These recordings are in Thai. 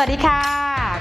สวัสดีค่ะ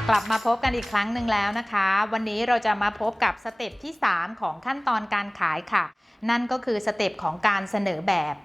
กลับมาพบกันอีกครั้งหนึ่งแล้วนะคะ วันนี้เราจะมาพบกับสเต็ปที่ 3 ของขั้นตอนการขายค่ะ นั่นก็คือสเต็ปของการเสนอแบบ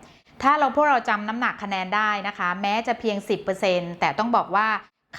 ถ้าเราพวกเราจำน้ำหนักคะแนนได้นะคะ แม้จะเพียง 10%แต่ต้องบอกว่า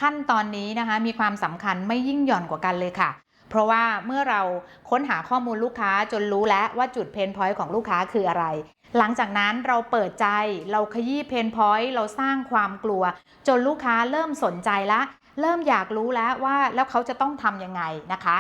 ขั้นตอนนี้นะคะมีความสำคัญไม่ยิ่งหย่อนกว่ากันเลยค่ะ เพราะว่าเมื่อเราค้นหาข้อมูลลูกค้าจนรู้แล้วว่าจุดเพนพอยต์ของลูกค้าคืออะไร หลังจากนั้นเราเปิดใจเราขยี้เพนพอยต์เราสร้างความกลัว จนลูกค้าเริ่มสนใจละ เริ่มอยากรู้แล้วว่าแล้วเขาจะต้องทำยังไงนะคะ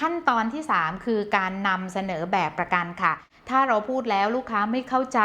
ขั้นตอนที่ 3 คือการนำเสนอแบบประกันค่ะ ถ้าเราพูดแล้วลูกค้าไม่เข้าใจ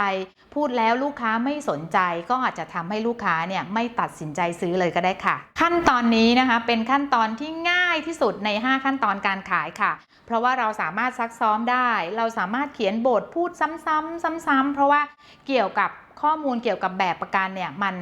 พูดแล้วลูกค้าไม่สนใจ ก็อาจจะทำให้ลูกค้าเนี่ยไม่ตัดสินใจซื้อเลยก็ได้ค่ะ ขั้นตอนนี้นะคะเป็นขั้นตอนที่ง่ายที่สุดใน 5 ขั้นตอนการขายค่ะ เพราะว่าเราสามารถซักซ้อมได้ เราสามารถเขียนบทพูดซ้ำๆซ้ำๆเพราะว่าเกี่ยวกับข้อมูลเกี่ยวกับแบบประกันเนี่ยมัน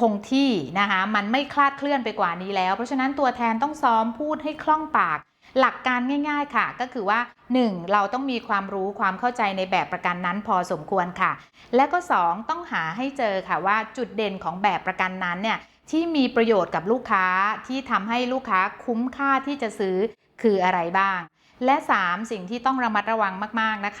คงที่นะคะมันไม่คลาดเคลื่อนไปกว่านี้แล้ว เพราะฉะนั้นตัวแทนต้องซ้อมพูดให้คล่องปาก หลักการง่าย ๆค่ะ ก็คือว่า 1. เราต้องมีความรู้ความเข้าใจในแบบประกันนั้นพอสมควรค่ะ และก็ 2. ต้องหาให้เจอค่ะว่าจุดเด่นของแบบประกันนั้นเนี่ยที่มีประโยชน์กับลูกค้าที่ทำให้ลูกค้าคุ้มค่าที่จะซื้อคืออะไรบ้าง และ 3. สิ่งที่ต้องระมัดระวังมาก ๆ นะค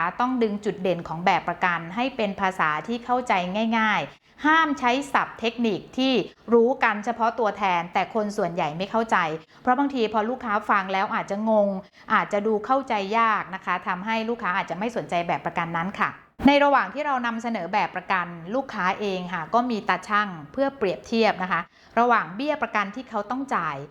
ะ ต้องดึงจุดเด่นของแบบประกัน ให้เป็นภาษาที่เข้าใจง่าย ๆ ห้ามใช้ศัพท์เทคนิคที่รู้กันเฉพาะตัวแทน แต่คนส่วนใหญ่ไม่เข้าใจ เพราะบางทีพอลูกค้าฟังแล้วอาจจะงง อาจจะดูเข้าใจยากนะคะทำให้ลูกค้าอาจจะไม่สนใจแบบประกันนั้นค่ะในระหว่างที่เรานำเสนอแบบประกันลูกค้าเองค่ะก็มีตาช่างเพื่อเปรียบเทียบนะคะ ระหว่างเบี้ยประกันที่เขาต้องจ่าย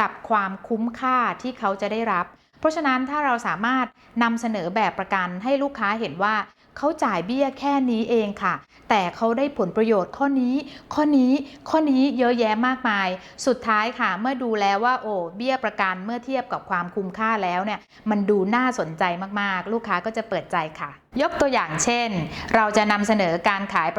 กับความคุ้มค่าที่เขาจะได้รับ เพราะฉะนั้นถ้าเราสามารถนำเสนอแบบประกันให้ลูกค้าเห็นว่า เขาจ่ายเบี้ยแค่นี้เองค่ะ แต่เขาได้ผลประโยชน์ข้อนี้ ข้อนี้ ข้อนี้เยอะแยะมากมาย สุดท้ายค่ะ เมื่อดูแล้วว่าโอ้เบี้ยประกันเมื่อเทียบกับความคุ้มค่าแล้วเนี่ย มันดูน่าสนใจมากๆ ลูกค้าก็จะเปิดใจค่ะยกตัวอย่างเช่น เราจะนำเสนอการขายป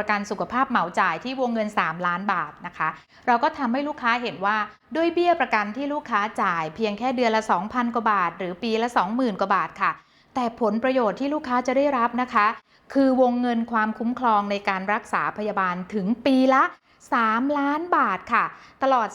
ระกันสุขภาพเหมาจ่ายที่วงเงิน 3 ล้านบาทนะคะ เราก็ทำให้ลูกค้าเห็นว่าด้วยเบี้ยประกันที่ลูกค้าจ่ายเพียงแค่เดือนละ 2,000 กว่าบาท หรือปีละ 20,000 กว่าบาทค่ะ แต่ผลประโยชน์ที่ลูกค้าจะได้รับนะคะ คือวงเงินความคุ้มครองในการรักษาพยาบาลถึงปีละ 3 ล้านบาทค่ะ ตลอด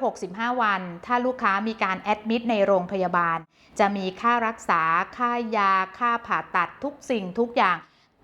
365 วัน ถ้าลูกค้ามีการแอดมิดในโรงพยาบาล จะมีค่ารักษา ค่ายา ค่าผ่าตัดทุกสิ่งทุกอย่าง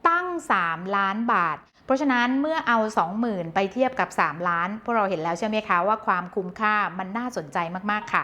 ตั้ง 3 ล้านบาท เพราะฉะนั้นเมื่อเอา 20,000 ไปเทียบกับ 3 ล้าน พวกเราเห็นแล้วใช่ไหมคะว่าความคุ้มค่ามันน่าสนใจมาก ๆ ค่ะ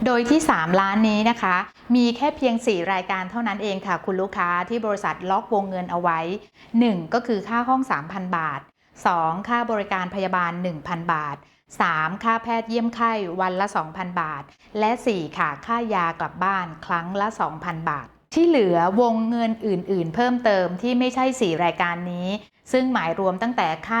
โดยที่ 3 ล้านนี้นะคะ มีแค่เพียง 4 รายการเท่านั้นเองค่ะ คุณลูกค้าที่บริษัทล็อกวงเงินเอาไว้ 1 ก็คือค่าห้อง 3,000 บาท 2. ค่าบริการพยาบาล 1,000 บาท 3. ค่าแพทย์เยี่ยมไข้วันละ 2,000 บาท และ 4 ค่ะ ค่ายากลับบ้านครั้งละ 2,000 บาท ที่เหลือวงเงินอื่น ๆ เพิ่มเติมที่ไม่ใช่ 4 รายการนี้ ซึ่งหมายรวมตั้งแต่ค่า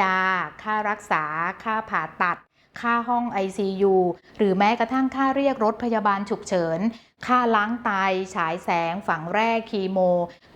ยา ค่ารักษา ค่าผ่าตัด ค่าห้อง ICU หรือแม้กระทั่งค่าเรียกรถพยาบาลฉุกเฉิน ค่าล้างไตฉายแสง ฝังแรกคีโม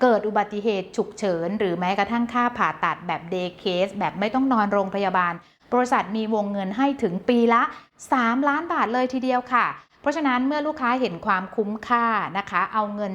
เกิดอุบัติเหตุฉุกเฉิน หรือแม้กระทั่งค่าผ่าตัดแบบเดย์เคสแบบไม่ต้องนอนโรงพยาบาล บริษัทมีวงเงินให้ถึงปีละ 3 ล้านบาทเลยทีเดียวค่ะเพราะฉะนั้นเมื่อลูกค้าเห็นความคุ้มค่านะคะ เอาเงิน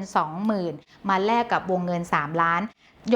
20,000 มาแลกกับวงเงิน 3 ล้าน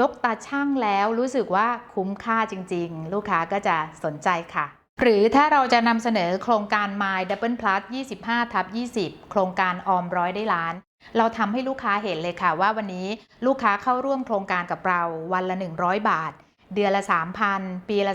ยกตาช่างแล้วรู้สึกว่าคุ้มค่าจริง ๆ ลูกค้าก็จะสนใจค่ะ หรือถ้าเราจะนำเสนอโครงการ My Double Plus 25ทับ20 โครงการออมร้อยได้ล้าน เราทำให้ลูกค้าเห็นเลยค่ะว่าวันนี้ลูกค้าเข้าร่วมโครงการกับเราวันละ 100 บาท เดือนละ 3,000 ปีละ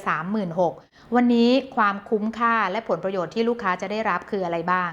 36,000 วันนี้ความคุ้มค่าและผลประโยชน์ที่ลูกค้าจะได้รับคืออะไรบ้าง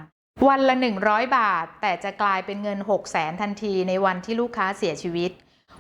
วันละ 100 บาท แต่จะกลายเป็นเงิน 6 0 0 0 0 0ทันทีในวันที่ลูกค้าเสียชีวิต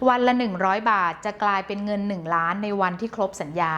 วันละ 100 บาทจะกลายเป็นเงิน 1 ล้านในวันที่ครบสัญญา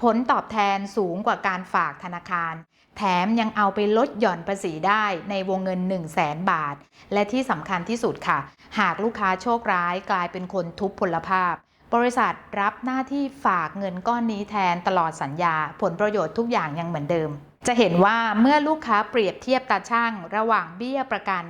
ผลตอบแทนสูงกว่าการฝากธนาคาร แถมยังเอาไปลดหย่อนภาษีได้ในวงเงิน 1 0 0 0 0แสนบาท และที่สำคัญที่สุดค่ะ หากลูกค้าโชคร้ายกลายเป็นคนทุพพลภาพ บริษัทรับหน้าที่ฝากเงินก้อนนี้แทนตลอดสัญญา ผลประโยชน์ทุกอย่างยังเหมือนเดิม จะเห็นว่าเมื่อลูกค้าเปรียบเทียบตาช่างระหว่างเบี้ยประกัน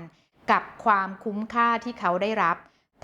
กับความคุ้มค่าที่เขาได้รับ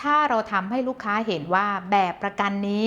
ถ้าเราทำให้ลูกค้าเห็นว่าแบบประกันนี้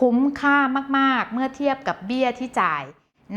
คุ้มค่ามาก ๆ เมื่อเทียบกับเบี้ยที่จ่าย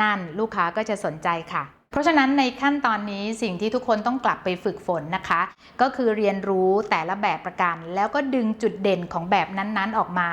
นั่นลูกค้าก็จะสนใจค่ะ เพราะฉะนั้นในขั้นตอนนี้สิ่งที่ทุกคนต้องกลับไปฝึกฝนนะคะ ก็คือเรียนรู้แต่ละแบบประกัน แล้วก็ดึงจุดเด่นของแบบนั้นๆออกมา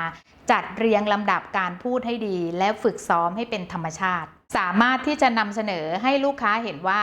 จัดเรียงลำดับการพูดให้ดี และฝึกซ้อมให้เป็นธรรมชาติ สามารถที่จะนำเสนอให้ลูกค้าเห็นว่า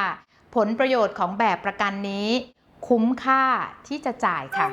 ผลประโยชน์ของแบบประกันนี้ คุ้มค่าที่จะจ่ายค่ะ